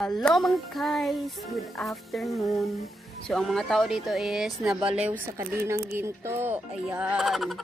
Hello mga guys! Good afternoon! So, ang mga tao dito is nabalew sa kadinang ginto. Ayan.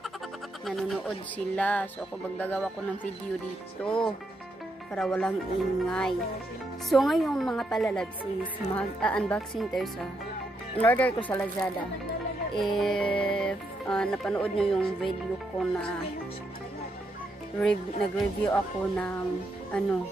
Nanonood sila. So, ako maggagawa ko ng video dito para walang ingay. So, ngayon mga palalabs is mag-unboxing tayo sa in-order ko sa Lazada. If ah, napanood nyo yung video ko na rev- nag-review ako ng ano,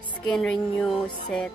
skin renew set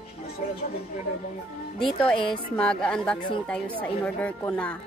dito is mag-unboxing tayo sa in-order ko na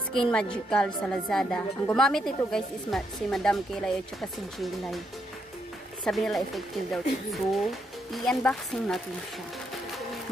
Skin Magical sa Lazada. Ang gumamit ito guys is ma si Madam Kilay at saka si Jilay. Sabi nila effective daw ito. So, i-unboxing natin siya.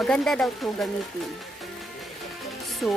Maganda daw ito gamitin. So,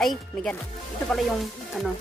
ay, my God. Ito pala yung, ano,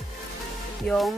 yung,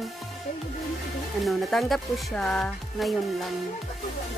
ano, natanggap ko siya ngayon lang.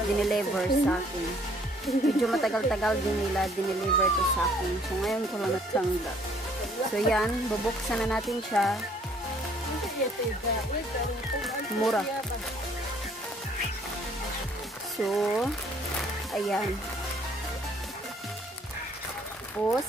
Dineliver sa akin medyo matagal-tagal din nila dineliver to sa akin. So, ngayon ko lang natanggap. So, yan. Bubuksan na natin siya. Mura. So, ayan. Tapos,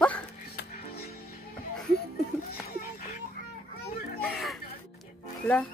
wah! Wala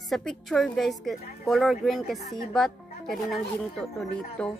sa picture guys ka- color green kasi but kaninang ginto to dito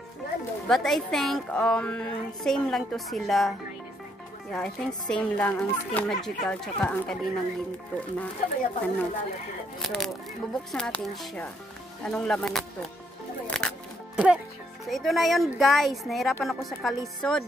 but I think um same lang to sila yeah I think same lang ang skin magical tsaka ang kaninang ginto na ano. So bubuksan natin siya. Anong laman ito? So ito na yon guys. Nahirapan ako sa kalisod.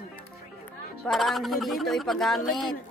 Parang hindi ito ipagamit.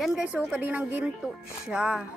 yan guys so kaninang ginto siya.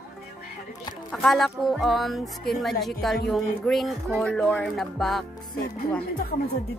Akala ko um skin magical yung green color na box set 1.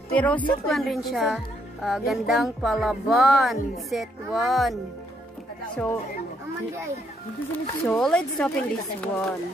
Pero set 1 rin siya. Ah, gandang palaban set 1. So So let's open this one.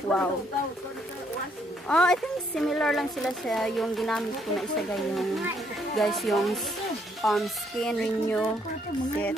Wow. Oh, I think similar lang sila sa yung ginamit ko na isa yung guys yung um skin renew set.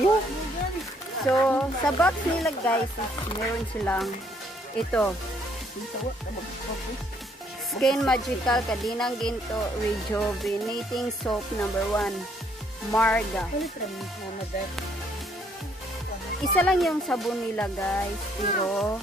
Woo! So, sa box nila guys, meron silang ito. Skin Magical Kadinang Ginto Rejuvenating Soap number 1. Marga. Isa lang yung sabon nila guys, pero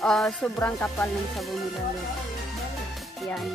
ah, sobrang kapal ng sabon nila. Yan.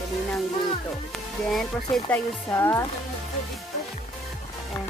Kadinang Ginto. Then, proceed tayo sa eh,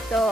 ito.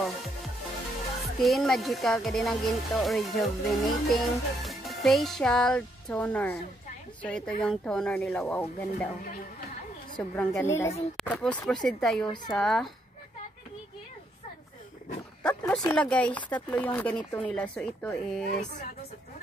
Skin Magical Kadinang Ginto Rejuvenating Facial Toner. So, ito yung toner nila. Wow, ganda oh. Sobrang ganda. Tapos, proceed tayo sa tatlo sila guys. Tatlo yung ganito nila. So, ito is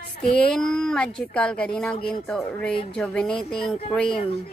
Skin Magical Kadinang Ginto Rejuvenating Cream.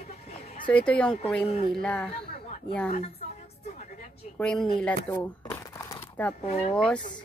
So, ito yung cream nila. Yan. Cream nila to. Tapos,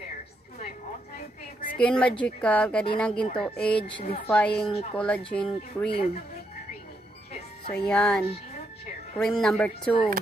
Skin Magical Kadinang Ginto Age Defying Collagen Cream. So, yan. Cream number 2.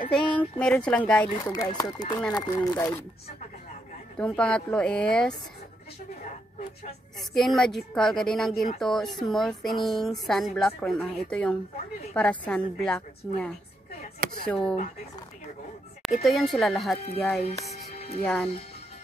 I think, meron silang guide dito guys. So, titingnan natin yung guide. Itong pangatlo is Skin Magical Kadinang Ginto Smoothening Sunblock Cream. Ah, ito yung para sunblock niya. So, ito yun sila lahat guys. Yan.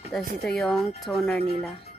Tapos ito yung toner nila.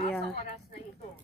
Yeah.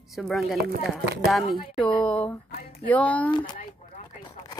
Sobrang ganda. Dami. So, yung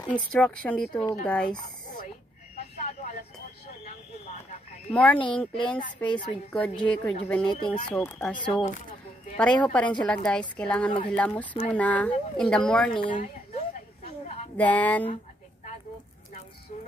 instruction dito guys. Morning, cleanse face with Kojic Rejuvenating Soap. Ah, so, pareho pa rin sila guys. Kailangan maghilamos muna in the morning. Then,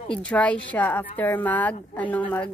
i-dry siya after mag ano mag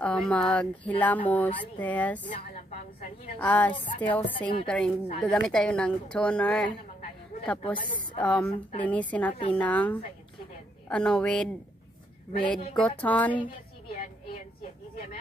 uh, maghilamos test ah still same pa rin gagamit tayo ng toner tapos um, linisin natin ng ano with with cotton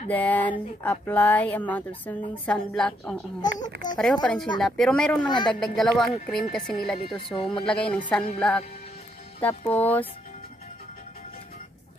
Then, apply amount of something, sunblock. Oo. Pareho pa rin sila. Pero mayroon mga dagdag dalawang cream kasi nila dito. So, maglagay ng sunblock. Tapos,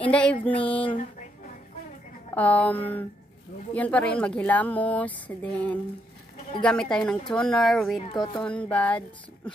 in the evening, um, yun pa rin, maghilamos. Then, igamit tayo ng toner with cotton buds.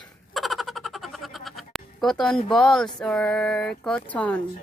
cotton balls or cotton.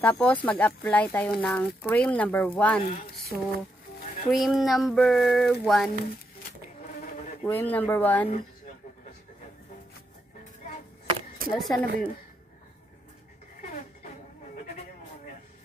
Tapos, mag-apply tayo ng cream number 1. So, cream number 1. Cream number 1. Nasaan na ba?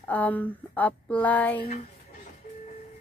Um, apply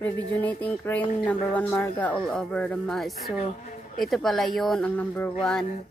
rejuvenating cream number 1 marga all over the mask. So, ito pala yon ang number 1.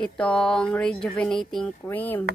Itong rejuvenating cream.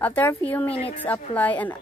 After a few minutes, apply an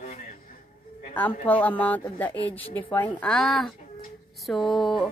ample amount of the age-defying. Ah! So,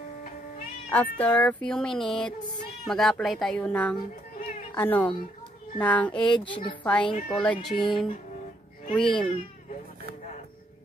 after a few minutes, mag-apply tayo ng ano, ng age-defying collagen cream.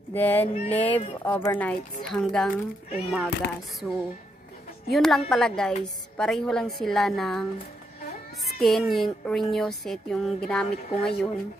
Then, leave overnight hanggang umaga. So, yun lang pala guys. Pareho lang sila ng skin renew set yung ginamit ko ngayon.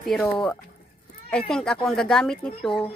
Pero, I think ako ang gagamit nito.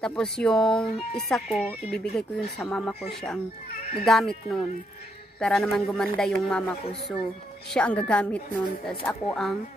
Tapos yung isa ko, ibibigay ko yun sa mama ko. Siya ang gagamit nun. Para naman gumanda yung mama ko. So, siya ang gagamit nun. Tapos ako ang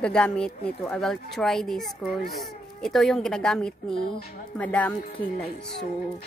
gagamit nito. I will try this cause ito yung ginagamit ni Madam Kilay. So,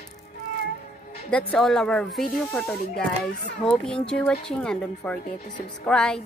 that's all our video for today guys. Hope you enjoy watching and don't forget to subscribe.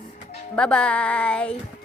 Bye-bye!